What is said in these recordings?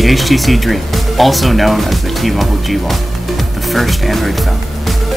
the HTC Dream, also known as the T-Mobile G1, the first Android phone,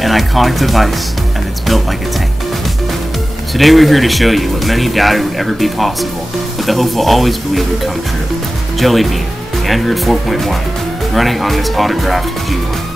an iconic device and it's built like a tank. Today we're here to show you what many doubted would ever be possible, but the hopeful always believed would come true. Jelly Bean, Android 4.1, running on this autographed G1.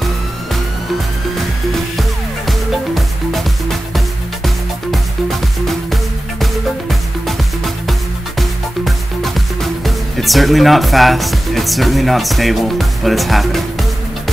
It's certainly not fast, it's certainly not stable, but it's happening.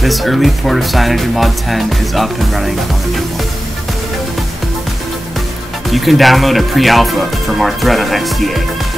This early port of CyanogenMod 10 is up and running on the G1. You can download a pre-alpha from our thread on XDA,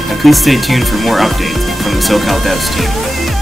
and please stay tuned for more updates from the SoCal Devs team.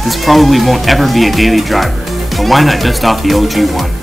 This probably won't ever be a daily driver, but why not dust off the old G1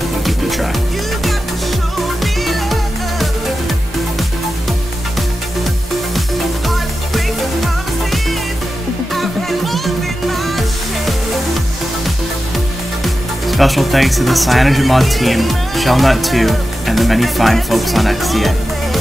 special thanks to the Cyanogenmod team, Shellnut2, and the many fine folks on XDA.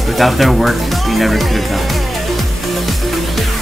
Without their work, we never could have done it.